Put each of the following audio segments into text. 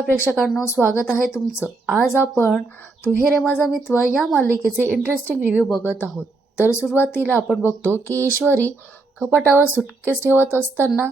प्रेक्षकांनो स्वागत आहे तुमचं. आज आपण तू हे रे माझा मित्र या मालिकेचे इंटरेस्टिंग रिव्ह्यू बघत आहोत. तर सुरुवातीला आपण बघतो की ईश्वरी कपाटावर सुटकेस ठेवत असताना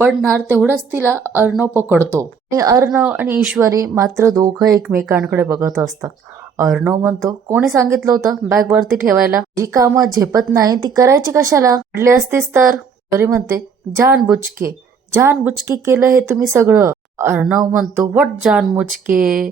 पडणार तेवढंच तिला अर्णव पकडतो. आणि अर्णव आणि ईश्वरी मात्र दोघं एकमेकांकडे बघत असतात. अर्णव म्हणतो कोणी सांगितलं होतं बॅग वरती ठेवायला? जी कामं झेपत नाही ती करायची कशाला? पडली असतीस तर? ईश्वरी म्हणते जान बुचके जान बुचके केलं हे तुम्ही सगळं. अर्णव म्हणतो वट जान मुचके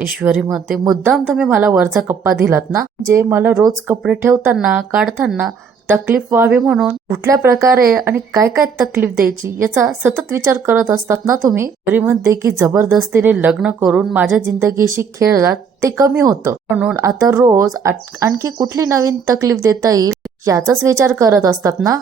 ईश्वरी म्हणते मुद्दाम तुम्ही मला वरचा कप्पा दिलात ना? जे मला रोज कपडे ठेवताना काढताना तकलीफ व्हावी म्हणून कुठल्या प्रकारे आणि काय काय तकलीफ द्यायची याचा सतत विचार करत असतात ना तुम्ही? तरी म्हणते की जबरदस्तीने लग्न करून माझ्या जिंदगीशी खेळलात ते कमी होतं. म्हणून आता रोज आणखी कुठली नवीन तकलीफ देता येईल याचाच विचार करत असतात ना?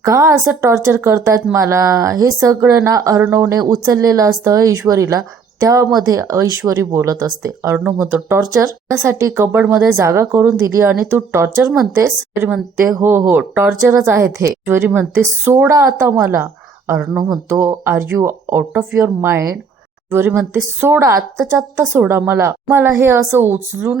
का असं टॉर्चर करतात मला? हे सगळं ना अर्णवने उचललेलं असतं ईश्वरीला. त्यामध्ये ऐश्वरी बोलत असते. अर्णव म्हणतो टॉर्चर त्यासाठी कबडमध्ये जागा करून दिली आणि तू टॉर्चर म्हणतेस? म्हणते हो हो टॉर्चरच आहेत हे. ईश्वरी म्हणते सोडा आता मला. अर्णव म्हणतो are you out of your mind Ishwari म्हणते सोडा आत्ताच्या आत्ता सोडा मला. मला हे असं उचलून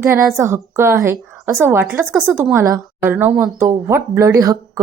घेण्याचा हक्क आहे. असं वाटलंच कसं तुम्हाला? अर्णव म्हणतो व्हॉट ब्लडी हक्क?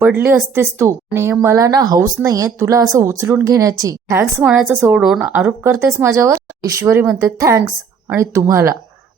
पडली असतेस तू. आणि मला ना हौस नाहीये तुला असं उचलून घेण्याची. थँक्स म्हणायचं सोडून आरोप करतेस माझ्यावर? ईश्वरी म्हणते थँक्स आणि तुम्हाला.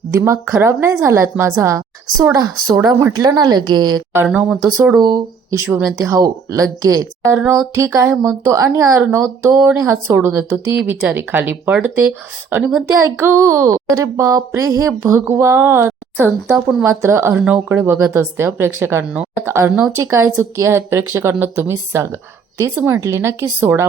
दिमाग खराब नाही झालात माझा? सोडा सोडा म्हटलं ना लगेच. अर्णव म्हणतो सोडू. ईश्वर म्हणते हो लगेच. अर्णव ठीक आहे म्हणतो आणि अर्णव दोन्ही हात सोडून देतो ती बिचारी खाली पडते आणि म्हणते ऐक अरे बापरे हे भगवान. संतापून मात्र अर्णवकडे बघत असते प्रेक्षकांना प्रेक्षकांनो. आता अर्णवची काय चुकी आहे प्रेक्षकांना तुम्हीच सांगा. तीच म्हटली ना की सोडा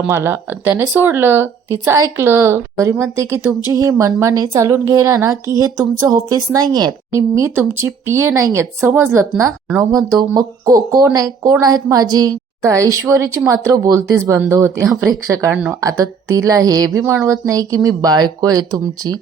मला. त्याने सोडलं तिचं ऐकलं. तरी म्हणते की तुमची ही मनमानी चालून घ्यायला ना की हे तुमचं ऑफिस नाहीये आणि मी तुमची पीए नाहीयेत. समजलत ना? म्हणतो मग को कोण आहे? कोण आहेत माझी? तर ऐश्वरीची मात्र बोलतीच बंद होती हा प्रेक्षकांनो. आता तिला हे बी म्हणवत नाही की मी बायको आहे तुमची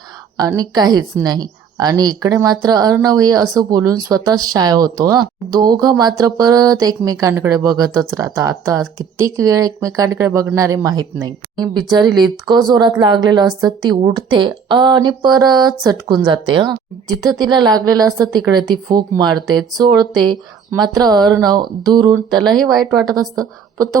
आणि काहीच नाही. आणि इकडे मात्र अर्णव हे असं बोलून स्वतःच शाय होतो हा. दोघं मात्र परत एकमेकांकडे बघतच राहतात. आता कित्येक वेळ एकमेकांकडे बघणारे माहीत नाही. बिचारी बिचारीला इतकं जोरात लागलेलं असतं ती उठते आणि परत सटकून जाते हा. जिथं तिला लागलेलं असतं तिकडे ती फूक मारते चोळते. मात्र अर्णव दुरून त्यालाही वाईट वाटत असतं पण तो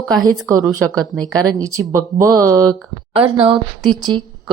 काहीच करू शकत नाही कारण हिची बकबक. अर्णव तिची क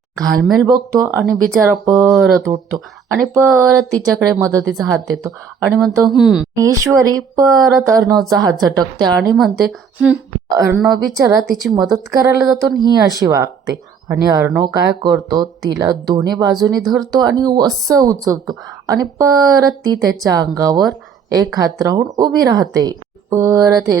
घालमेल बघतो आणि बिचारा परत उठतो आणि परत तिच्याकडे मदतीचा हात देतो. आणि म्हणतो हम्म ईश्वरी परत अर्णवचा हात झटकते आणि म्हणते हम्म अर्णव बिचारा तिची मदत करायला जातो आणि ही अशी वागते. आणि अर्णव काय करतो तिला दोन्ही बाजूनी धरतो आणि असं उचलतो. आणि परत ती त्याच्या अंगावर एक हात राहून उभी राहते. परत हे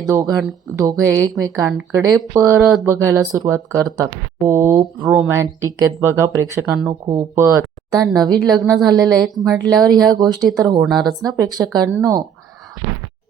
दोघां दोघं एकमेकांकडे परत बघायला सुरुवात करतात. खूप रोमॅन्टिक आहेत बघा प्रेक्षकांनो खूपच. आता नवीन लग्न झालेले आहेत म्हटल्यावर ह्या गोष्टी तर होणारच ना प्रेक्षकांनो.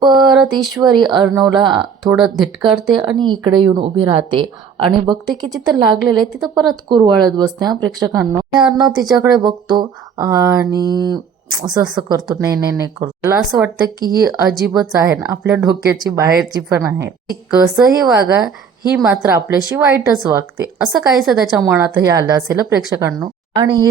परत ईश्वरी अर्णवला थोडं धिटकारते आणि इकडे येऊन उभी राहते. आणि बघते की जिथं लागलेलं आहे तिथं परत कुरवाळत बसते हा प्रेक्षकांनो. अर्णव तिच्याकडे बघतो आणि असं असं करतो नाही नाही नाही करतो. मला असं वाटतं की ही अजिबच आहे ना आपल्या डोक्याची बाहेरची पण आहे. ती कसंही वागा ही मात्र आपल्याशी वाईटच वागते. असं काहीसं त्याच्या मनातही आलं असेल प्रेक्षकांनो. आणि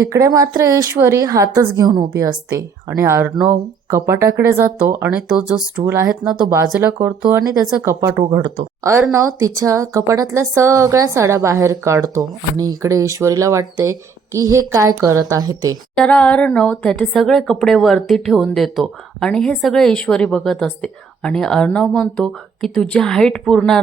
इकडे मात्र ईश्वरी हातच घेऊन उभी असते. आणि अर्णव कपाटाकडे जातो आणि तो जो स्टूल आहेत ना तो बाजूला करतो आणि त्याचं कपाट उघडतो. अर्णव तिच्या कपाटातल्या सगळ्या साड्या बाहेर काढतो. आणि इकडे ईश्वरीला वाटते की हे काय करत आहे ते. त्याला अर्णव त्याचे सगळे कपडे वरती ठेवून देतो आणि हे सगळे ईश्वरी बघत असते. आणि अर्णव म्हणतो की तुझी हाईट पुरणार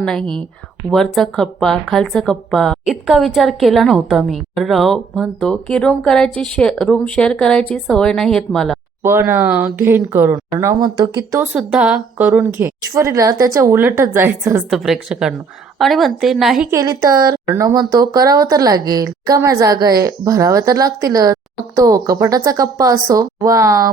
नाही वरचा कप्पा खालचा कप्पा इतका विचार केला नव्हता मी. अर्णव म्हणतो की रूम करायची शे रूम शेअर करायची सवय नाही येत मला. पण घेईन करून. अर्णव म्हणतो की तो सुद्धा करून घे. ईश्वरीला त्याच्या उलटच जायचं असतं प्रेक्षकांना. आणि म्हणते नाही केली तर? अर्णव म्हणतो करावं तर लागेल. कमाय जागा आहे. भरावं तर लागतीलच. मग तो कपाटाचा कप्पा असो वा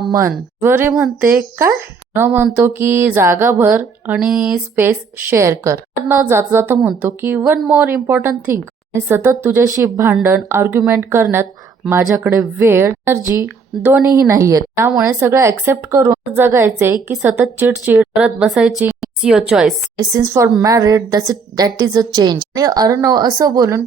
मन. ईश्वरी म्हणते काय? अर्णव म्हणतो की जागा भर आणि स्पेस शेअर कर. अर्णव जाता जाता म्हणतो की वन मोर इम्पॉर्टंट थिंग सतत तुझ्याशी भांडण आर्ग्युमेंट करण्यात माझ्याकडे वेळ एनर्जी दोन्हीही नाहीयेत त्यामुळे सगळं ऍक्सेप्ट करून जगायचे की सतत चिडचिड करत बसायची. Your choice since for married that is a change आणि अर्णव असं बोलून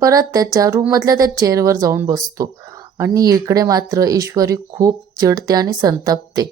परत त्याच्या रूम मधल्या त्या चेअरवर जाऊन बसतो. आणि इकडे मात्र ईश्वरी खूप चिडते आणि संतापते.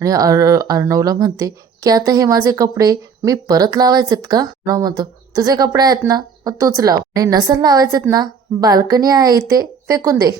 आणि अर्णवला म्हणते की आता हे माझे कपडे मी परत लावायचेत का? अर्णव म्हणतो तुझे कपडे आहेत ना मग तूच लाव. आणि नसल लावायचेत ना बाल्कनी आहे इथे फेकून दे.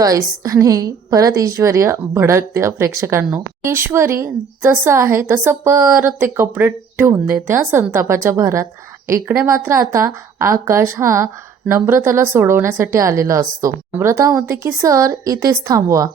चॉईस आणि परत ईश्वरी भडकते प्रेक्षकांनो. ईश्वरी जसं आहे तसं परत ते कपडे ठेवून देते हा संतापाच्या भरात. इकडे मात्र आता आकाश हा नम्रताला सोडवण्यासाठी आलेला असतो. नम्रता म्हणते की सर इथेच थांबवा.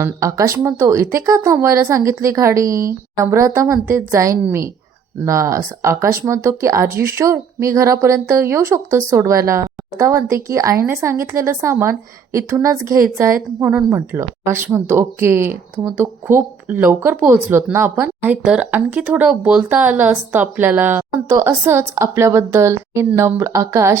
आकाश म्हणतो इथे का थांबवायला सांगितली गाडी? नम्रता म्हणते जाईन मी. ना आकाश म्हणतो की आर यू शुअर मी घरापर्यंत येऊ शकतो सोडवायला. नम्रता म्हणते की आईने सांगितलेलं सामान इथूनच घ्यायचं आहे म्हणून म्हटलं. आकाश म्हणतो ओके. तो म्हणतो खूप लवकर पोहोचलोत ना आपण? नाहीतर आणखी थोडं बोलता आलं असतं आपल्याला. म्हणतो असंच आपल्याबद्दल. हे नम्र आकाश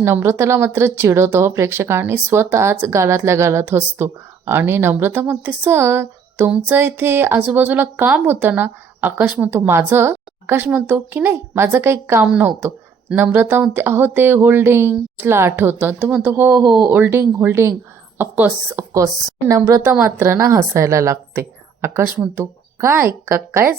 नम्रताला मात्र चिडवतो हो, प्रेक्षकांनी स्वतःच गालातल्या गालात हसतो. आणि नम्रता म्हणते सर तुमचं इथे आजूबाजूला काम होतं ना? आकाश म्हणतो माझं? आकाश म्हणतो की नाही माझं काही काम नव्हतं. नम्रता म्हणते अहो ते होल्डिंग ला आठवतं. तो म्हणतो हो हो holding holding of course of course Namrata मात्र ना हसायला लागते. आकाश म्हणतो काय का काय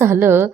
झालं?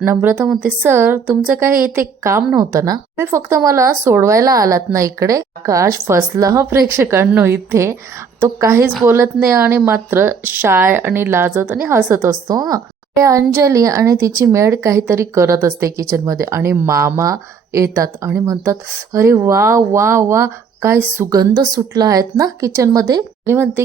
नम्रता म्हणते सर तुमचं काही इथे काम नव्हतं ना? तुम्ही फक्त मला सोडवायला आलात ना इकडे? आकाश फसला हा प्रेक्षकांनो इथे. तो काहीच बोलत नाही आणि मात्र शाय आणि लाजत आणि हसत असतो हा. अंजली आणि तिची मेड काहीतरी करत असते किचनमध्ये आणि मामा येतात आणि म्हणतात अरे वा वा वा काय सुगंध सुटला आहेत ना किचनमध्ये आणि म्हणते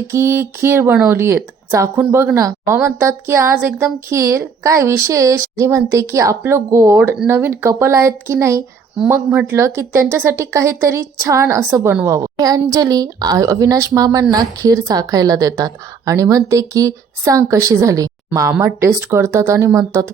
की खीर बनवली आहेत. चाखून बघ ना. मग म्हणतात की आज एकदम खीर. काय विशेष? मी म्हणते की आपलं गोड नवीन कपल आहेत की नाही? मग म्हटलं की त्यांच्यासाठी काहीतरी छान असं बनवावं. अंजली अविनाश मामांना खीर चाखायला देतात. आणि म्हणते की सांग कशी झाली? मामा टेस्ट करतात आणि म्हणतात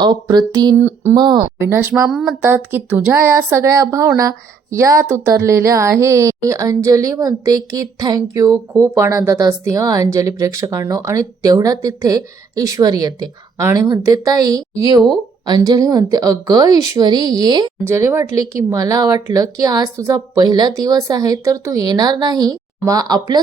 अप्रतिम. अविनाश मामा म्हणतात की तुझ्या या सगळ्या भावना यात उतरलेल्या आहे अंजली म्हणते की थँक्यू खूप आनंदात असते अंजली प्रेक्षकांनो. आणि तेवढ्या तिथे ईश्वरी येते. आणि म्हणते ताई येऊ. अंजली म्हणते अगं ईश्वरी ये. अंजली म्हटली की मला वाटलं की आज तुझा पहिला दिवस आहे तर तू येणार नाही. मा आपल्या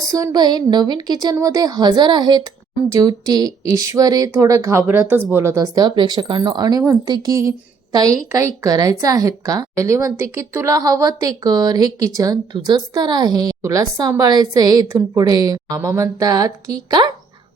सूनबाई नवीन किचनमध्ये हजर आहेत. ड्युटी ईश्वरी थोडं घाबरतच बोलत असते. प्रेक्षकांना आणि म्हणते की ताई काही करायचं आहेत का? अंजली म्हणते की तुला हवं ते कर. हे किचन तुझंच तर आहे. तुलाच सांभाळायचंय इथून पुढे. मामा म्हणतात की काय?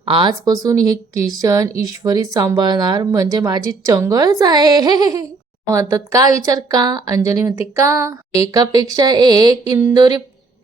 आजपासून हे किचन ईश्वरी सांभाळणार म्हणजे माझी चंगळच आहे. म्हणतात का? विचार का? अंजली म्हणते का? एकापेक्षा एक इंदोरी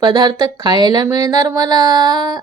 पदार्थ खायला मिळणार मला.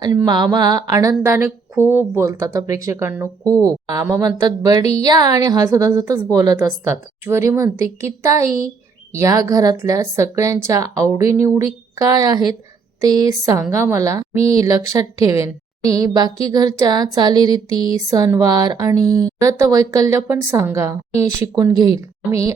आणि मामा आनंदाने खूप बोलतात प्रेक्षकांना खूप. मामा म्हणतात बढिया. आणि हसत हसतच बोलत असतात. ईश्वरी म्हणते की ताई या घरातल्या सगळ्यांच्या आवडीनिवडी काय आहेत ते सांगा मला. मी लक्षात ठेवेन. आणि बाकी घरच्या चालीरीती सणवार आणि व्रत वैकल्य पण सांगा. मी शिकून घेईल. आम्ही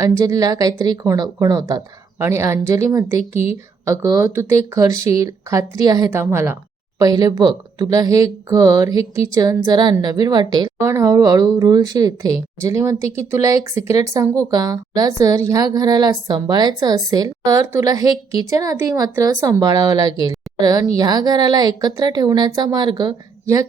अंजलीला काहीतरी खुण खुणवतात. आणि अंजली म्हणते की अगं तू ते करशील खात्री आहेत आम्हाला. पहिले बघ तुला हे घर हे किचन जरा नवीन वाटेल पण हळूहळू रुळशील इथे. अंजली म्हणते की तुला एक सिक्रेट सांगू का? तुला जर ह्या घराला सांभाळायचं असेल तर तुला हे किचन आधी मात्र सांभाळावं लागेल. कारण ह्या घराला एकत्र ठेवण्याचा मार्ग ह्या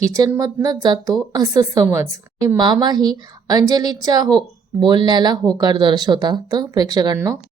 किचन मधनच जातो असं समज. मामाही अंजलीच्या हो बोलण्याला होकार दर्शवतात तर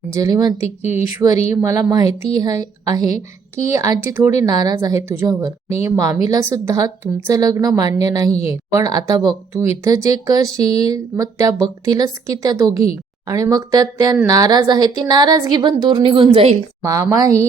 अंजली म्हणते की ईश्वरी मला माहिती आहे की आजी थोडी नाराज आहे तुझ्यावर. आणि मामीला सुद्धा तुमचं लग्न मान्य नाहीये. पण आता बघ तू इथं जे करशील मग त्या बघतीलच की त्या दोघी. आणि मग त्यात त्या नाराज आहे ती नाराजगी पण दूर निघून जाईल. मामाही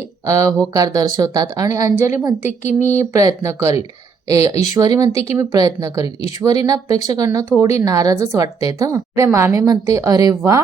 होकार दर्शवतात. आणि अंजली म्हणते की मी प्रयत्न करील. ए ईश्वरी म्हणते की मी प्रयत्न करील ईश्वरीना प्रेक्षकांना थोडी नाराजच वाटते हं. मामी म्हणते अरे वा!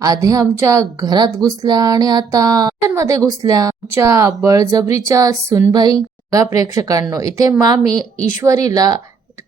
आधी आमच्या घरात घुसल्या आणि आता मध्ये घुसल्या. आमच्या बळजबरीच्या सुनबाई. प्रेक्षकांनो इथे मामी ईश्वरीला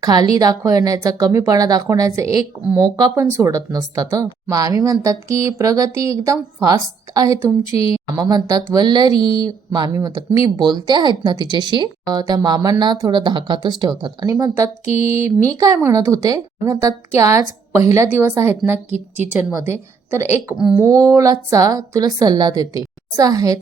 खाली दाखवण्याचा कमीपणा दाखवण्याचा एक मोका पण सोडत नसतात मामी म्हणतात की प्रगती एकदम फास्ट आहे तुमची. मामा म्हणतात वल्लरी. मामी म्हणतात मी बोलते आहेत ना तिच्याशी. त्या मामांना थोडं धाकातच ठेवतात आणि म्हणतात की मी काय म्हणत होते? म्हणतात की आज पहिला दिवस आहेत ना कि किचनमध्ये तर एक मोलाचा तुला सल्ला देते. कसं आहेत?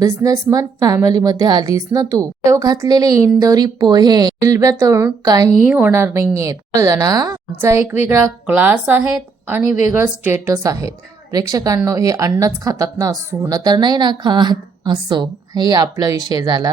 बिझनेसमन फॅमिलीमध्ये आलीस ना तू? तेव्हा घातलेले इंदोरी पोहे जिलब्यातून काहीही होणार नाहीये कळलं ना? आमचा एक वेगळा क्लास आहेत आणि वेगळं स्टेटस आहेत. प्रेक्षकांनो हे अन्नच खातात ना सोनं तर नाही ना खात? असो हे आपला विषय झाला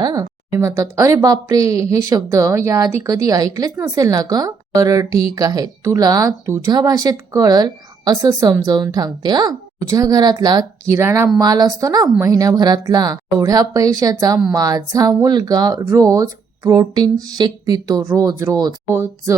मी म्हणतात अरे बापरे हे शब्द याआधी कधी ऐकलेच नसेल ना का बरं ठीक आहे. तुला तुझ्या भाषेत कळल असं समजावून सांगते हा. तुझ्या घरातला किराणा माल असतो ना महिन्याभरातला एवढ्या पैशाचा माझा मुलगा रोज प्रोटीन शेक पितो रोज रोज. हो, रोज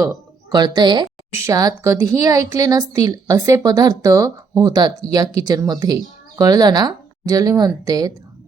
कळतंय? आयुष्यात कधीही ऐकले नसतील असे पदार्थ होतात या किचनमध्ये कळलं ना? अंजली म्हणते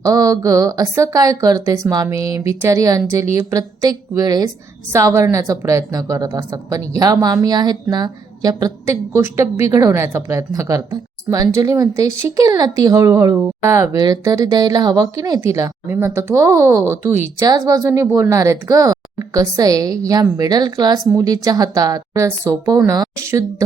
अग असं काय करतेस मामी? बिचारी अंजली प्रत्येक वेळेस सावरण्याचा प्रयत्न करत असतात. पण ह्या मामी आहेत ना या प्रत्येक गोष्ट बिघडवण्याचा प्रयत्न करतात. अंजली म्हणते शिकेल ना ती हळूहळू? हा वेळ तरी द्यायला हवा की नाही तिला? मी म्हणतात हो हो तू हिच्याच बाजूने बोलणार आहेत ग. कसं आहे या मिडल क्लास मुलीच्या हातात सोपवणं शुद्ध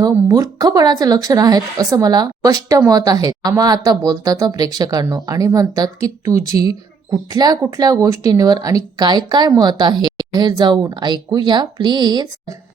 मूर्खपणाचं लक्षण आहेत असं मला स्पष्ट मत आहे. आम्हा आता बोलतात प्रेक्षकांनो आणि म्हणतात की तुझी कुठल्या कुठल्या गोष्टींवर आणि काय काय मत आहे हे जाऊन ऐकूया प्लीज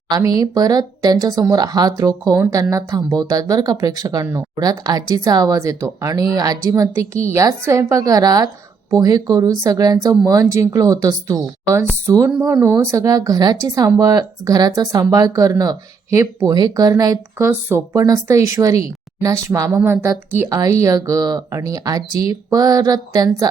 आम्ही परत त्यांच्यासमोर हात रोखवून त्यांना थांबवतात बरं का प्रेक्षकांनो. पुढ्यात आजीचा आवाज येतो आणि आजी म्हणते की याच स्वयंपाकघरात पोहे करून सगळ्यांचं मन जिंकलं होतंस तू. पण सून म्हणून सगळ्या घराची सांभाळ घराचा सांभाळ करणं हे पोहे करणं इतकं सोपं नसतं ईश्वरी. नाश मामा म्हणतात की आई अग आणि आजी परत त्यांचा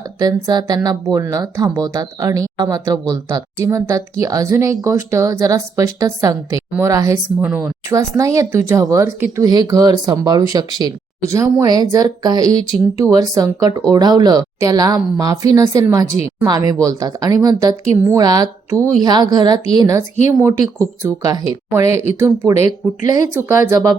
त्यांचा त्यांना बोलणं थांबवतात आणि मात्र बोलतात. जी म्हणतात की अजून एक गोष्ट जरा स्पष्टच सांगते. समोर आहेस म्हणून. विश्वास नाहीये तुझ्यावर की तू हे घर सांभाळू शकशील. तुझ्यामुळे जर काही चिंटूवर संकट ओढावलं त्याला माफी नसेल माझी मामी बोलतात. आणि म्हणतात की मुळात तू ह्या घरात येणंच ही मोठी खूप चूक आहे. त्यामुळे इथून पुढे कुठल्याही चुका जबाब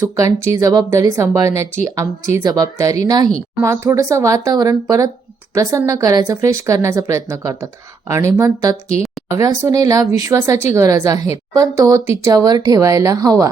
चुकांची जबाबदारी सांभाळण्याची आमची जबाबदारी नाही. थोडंसं थोडस वातावरण परत प्रसन्न करायचं फ्रेश करण्याचा प्रयत्न करतात. आणि म्हणतात की अव्यासुनेला विश्वासाची गरज आहे पण तो तिच्यावर ठेवायला हवा.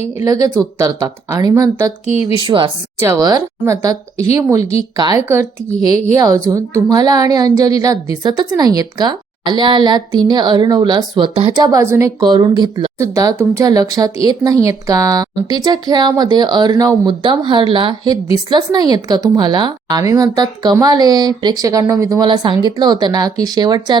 लगेच उत्तरतात आणि म्हणतात की विश्वास. तिच्यावर म्हणतात ही मुलगी काय करते हे हे अजून तुम्हाला आणि अंजलीला दिसतच नाहीयेत का? आल्या आल्या तिने अर्णवला स्वतःच्या बाजूने करून घेतलं. सुद्धा तुमच्या लक्षात येत नाहीयेत का? अंगठीच्या खेळामध्ये अर्णव मुद्दाम हारला हे दिसलंच नाहीयेत का तुम्हाला? आम्ही म्हणतात कमाल आहे. प्रेक्षकांना मी तुम्हाला सांगितलं होतं ना की शेवटच्या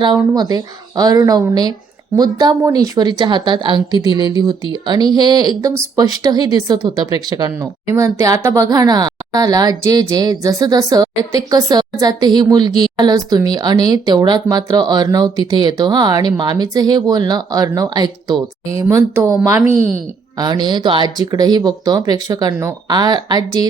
राऊंडमध्ये अर्णवने मुद्दामून ईश्वरीच्या हातात अंगठी दिलेली होती. आणि हे एकदम स्पष्टही दिसत होतं प्रेक्षकांनो. मी म्हणते आता बघा ना आताला जे जे जसं जसं ते कसं जाते ही मुलगी. आलंच तुम्ही आणि तेवढ्यात मात्र अर्णव तिथे येतो हा. आणि मामीचं हे बोलणं अर्णव ऐकतोच. मी म्हणतो मामी आणि तो आजीकडेही बघतो प्रेक्षकांनो. आजी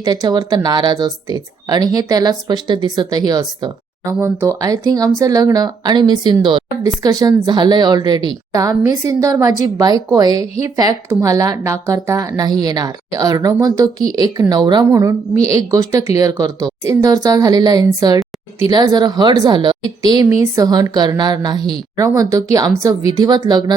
त्याच्यावर तर नाराज असतेच. आणि हे त्याला स्पष्ट दिसतही असतं. म्हणतो आय थिंक आमचं लग्न आणि मिस इंदोर डिस्कशन झालंय ऑलरेडी आता मिस इंदोर माझी बायको आहे ही फॅक्ट तुम्हाला नाकारता नाही येणार. अर्णव म्हणतो की एक नवरा म्हणून मी एक गोष्ट क्लिअर करतो. मिस इंदोरचा झालेला इन्सल्ट तिला जर हर्ट झालं की ते मी सहन करणार नाही. अर्णव म्हणतो की आमचं विधिवत लग्न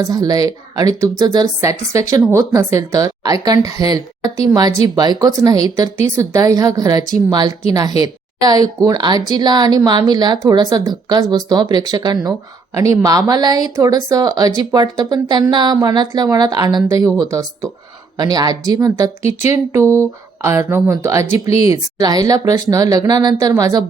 झालंय आणि तुमचं जर सॅटिस्फॅक्शन होत नसेल तर आय कॅन्ट हेल्प ती माझी बायकोच नाही तर ती सुद्धा ह्या घराची मालकीन आहेत. ऐकून आजीला आणि मामीला थोडासा धक्काच बसतो प्रेक्षकांनो. आणि मामालाही थोडस अजीब वाटतं पण त्यांना मनातल्या मनात आनंदही होत असतो. आणि आजी म्हणतात की चिंटू अर्णव म्हणतो आजी प्लीज राहिला प्रश्न. लग्नानंतर माझं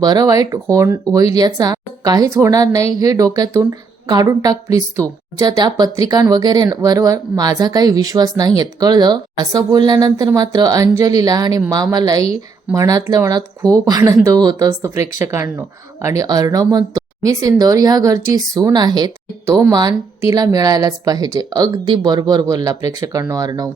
बरं वाईट होण होईल याचा काहीच होणार नाही. हे डोक्यातून काढून टाक प्लीज तू. ज्या त्या पत्रिकां वगैरे वरवर माझा काही विश्वास नाहीयेत कळलं? असं बोलल्यानंतर मात्र अंजलीला आणि मामालाही मनातल्या मनात खूप आनंद होत असतो प्रेक्षकांनो. आणि अर्णव म्हणतो मिस इंदोर ह्या घरची सून आहेत तो मान तिला मिळायलाच पाहिजे. अगदी बरोबर बोलला प्रेक्षकांनो अर्णव.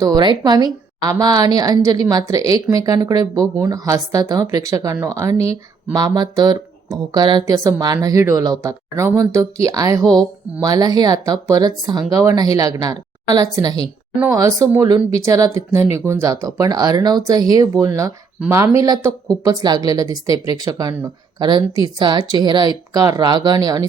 तो राईट मामी? मामा आणि अंजली मात्र एकमेकांकडे बघून हसतात प्रेक्षकांनो. आणि मामा तर होकारार्थी असं मानही डोलावतात. अर्णव म्हणतो की आय होप मला हे आता परत सांगावं नाही लागणार. मलाच नाही. अर्णव असं बोलून बिचारा तिथनं निघून जातो. पण अर्णवचं हे बोलणं मामीला तर खूपच लागलेलं दिसतंय प्रेक्षकांना. कारण तिचा चेहरा इतका रागाने आणि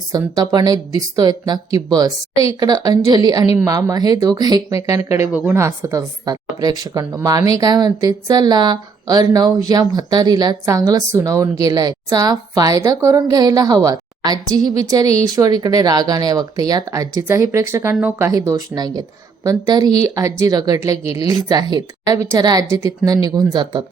संतापाने दिसतोय ना की बस. इकडं अंजली आणि मामा हे दोघं एकमेकांकडे बघून हसत असतात. प्रेक्षकांना मामी काय म्हणते चला अर्णव या म्हातारीला चांगलं सुनावून गेलाय. चा फायदा करून घ्यायला हवा. आजी ही बिचारी ईश्वर इकडे रागाने बघते. यात आजीचाही प्रेक्षकांना काही दोष नाहीयेत. पण तरीही आजी रगडल्या गेलेलीच आहेत. त्या बिचारा आजी तिथनं निघून जातात.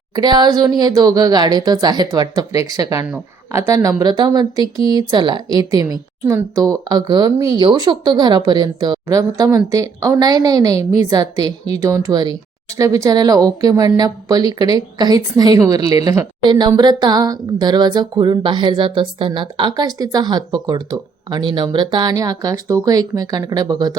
इकडे अजून हे दोघं गाडीतच आहेत वाटतं प्रेक्षकांना. आता नम्रता म्हणते की चला येते मी. म्हणतो अगं मी येऊ शकतो घरापर्यंत. नम्रता म्हणते अहो नाही नाही नाही मी जाते. यू डोंट वरी असल्या बिचाऱ्याला ओके म्हणण्या पलीकडे काहीच नाही उरलेलं. ते नम्रता दरवाजा खोलून बाहेर जात असताना आकाश तिचा हात पकडतो. आणि नम्रता आणि आकाश दोघं एकमेकांकडे बघत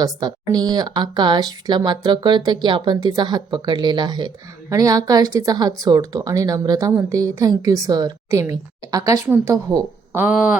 असतात. आणि आकाशला मात्र कळतं की आपण तिचा हात पकडलेला आहे. आणि आकाश तिचा हात सोडतो आणि नम्रता म्हणते थँक्यू सर ते मी. आकाश म्हणतो हो.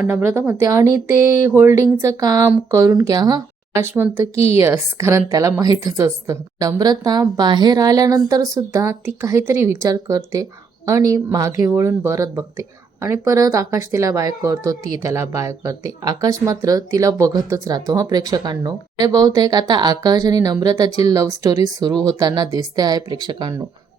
नम्रता म्हणते आणि ते होल्डिंगचं काम करून घ्या हा. आकाश म्हणतो की यस कारण त्याला माहीतच असतं. नम्रता बाहेर आल्यानंतर सुद्धा ती काहीतरी विचार करते आणि मागे वळून बरत बघते. आणि परत आकाश तिला बाय करतो ती त्याला बाय करते. आकाश मात्र तिला बघतच राहतो हा प्रेक्षकांनो? हे बहुतेक आता आकाश आणि नम्रताची लव्ह स्टोरी सुरू होताना दिसते आहे प्रेक्षकांनो.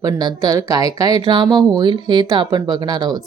पण नंतर काय काय ड्रामा होईल हे तर आपण बघणार आहोत.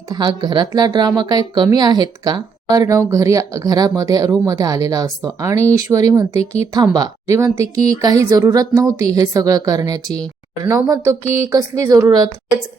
आता हा घरातला ड्रामा काय कमी आहेत का? अर्णव घरी घरामध्ये रूममध्ये आलेला असतो आणि ईश्वरी म्हणते की थांबा. म्हणते की काही जरूरत नव्हती हे सगळं करण्याची. अर्णव म्हणतो की कसली जरूरत?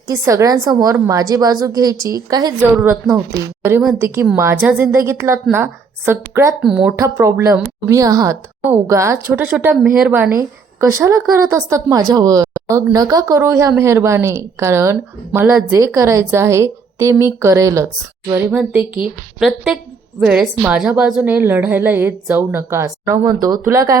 की सगळ्यांसमोर माझी बाजू घ्यायची काहीच जरूरत नव्हती. तरी म्हणते की माझ्या जिंदगीतलात ना सगळ्यात मोठा प्रॉब्लेम तुम्ही आहात. उगा छोट्या छोट्या मेहरबानी कशाला करत असतात माझ्यावर? मग नका करू ह्या मेहरबानी कारण मला जे करायचं आहे ते मी करेलच. ज्वारी म्हणते की प्रत्येक वेळेस माझ्या बाजूने लढायला येत जाऊ नका प्रणव म्हणतो तुला काय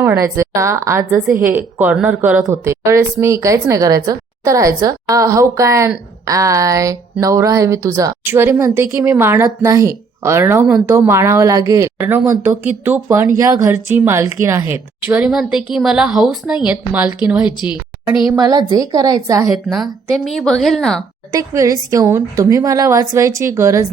म्हणायचं आज जसे हे कॉर्नर करत होते त्यावेळेस मी काहीच नाही करायचं. तर राहायचं. हाऊ कॅन आय नवरा आहे मी तुझा. ईश्वरी म्हणते की मी मानत नाही. अर्णव म्हणतो मानावं लागेल. अर्णव म्हणतो की तू पण ह्या घरची मालकीन आहेत. ईश्वरी म्हणते की मला हौस नाहीयेत मालकीन व्हायची. आणि मला जे करायचं आहेत ना ते मी बघेल ना. प्रत्येक वेळेस येऊन तुम्ही मला वाचवायची गरज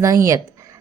नाहीयेत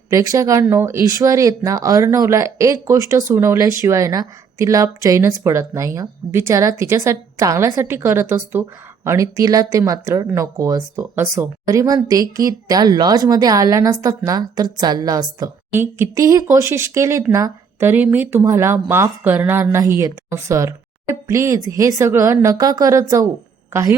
प्रेक्षकांनो ईश्वर येत ना अर्णवला एक गोष्ट सुणवल्याशिवाय ना तिला चैनच पडत नाही बिचारा तिच्यासाठी चांगल्यासाठी करत असतो आणि तिला ते मात्र नको असतो असो. तरी म्हणते की त्या लॉजमध्ये आला नसतात ना तर चाललं असतं. मी कितीही कोशिश केलीत ना तरी मी तुम्हाला माफ करणार नाहीयेत हो, सर. प्लीज हे सगळं नका करत जाऊ. काही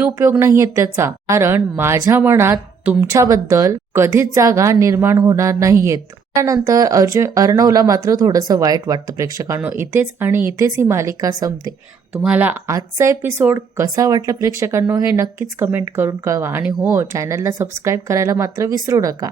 उपयोग नाहीये त्याचा. कारण माझ्या मनात तुमच्याबद्दल कधीच जागा निर्माण होणार नाहीयेत. त्यानंतर अर्जुन अर्णवला मात्र थोडंसं वाईट वाटतं प्रेक्षकांनो. इथेच आणि इथेच ही मालिका संपते. तुम्हाला आजचा एपिसोड कसा वाटला प्रेक्षकांनो हे नक्कीच कमेंट करून कळवा. आणि हो चॅनलला सबस्क्राईब करायला मात्र विसरू नका.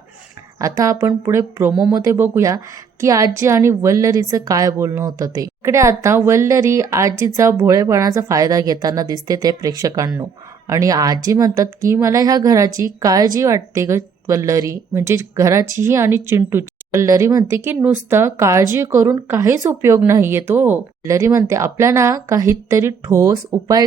आता आपण पुढे प्रोमोमध्ये बघूया की आजी आणि वल्लरीचं काय बोलणं होतं ते. इकडे आता वल्लरी आजीचा भोळेपणाचा फायदा घेताना दिसते ते प्रेक्षकांनो. आणि आजी म्हणतात की मला ह्या घराची काळजी वाटते ग वल्लरी. म्हणजे घराचीही आणि चिंटूची. वल्लरी म्हणते की नुसतं काळजी करून काहीच उपयोग नाहीये तो. वल्लरी म्हणते आपल्याला काहीतरी ठोस उपाय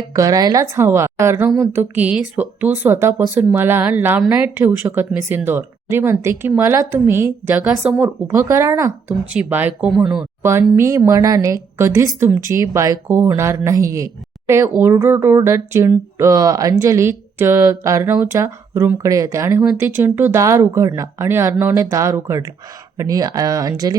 करायलाच हवा. अर्णव म्हणतो की स्व- तू स्वतःपासून मला लांब नाही ठेवू शकत मी सिंदोर म्हणते की मला तुम्ही जगासमोर उभं करा ना तुमची बायको म्हणून. पण मी मनाने कधीच तुमची बायको होणार नाहीये. ते ओरडत ओरडत चिंट अंजली च- अर्णवच्या रूमकडे येते आणि म्हणते चिंटू दार उघडणार आणि अर्णवने दार उघडलं. आणि अंजली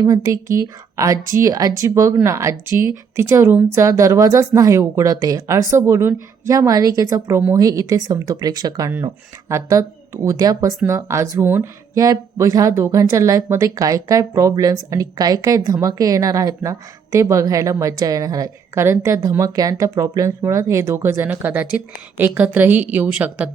म्हणते की आजी आजी बघ ना आजी तिच्या रूमचा दरवाजाच नाही उघडत आहे. असं बोलून ह्या मालिकेचा प्रोमोही इथे संपतो प्रेक्षकांनो. आता उद्यापासनं अजून या ह्या दोघांच्या लाईफमध्ये काय काय प्रॉब्लेम्स आणि काय काय धमाके येणार आहेत ना ते बघायला मज्जा येणार आहे. कारण त्या धमाक्या आणि त्या प्रॉब्लेम्समुळं हे दोघंजणं कदाचित एकत्रही येऊ शकतात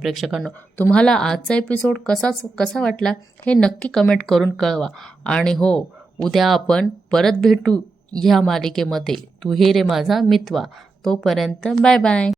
प्रेक्षकांना. तुम्हाला आजचा एपिसोड कसाच कसा वाटला हे नक्की कमेंट करून कळवा. आणि हो उद्या आपण परत भेटू ह्या मालिकेमध्ये. तू हे रे माझा मितवा. तोपर्यंत बाय बाय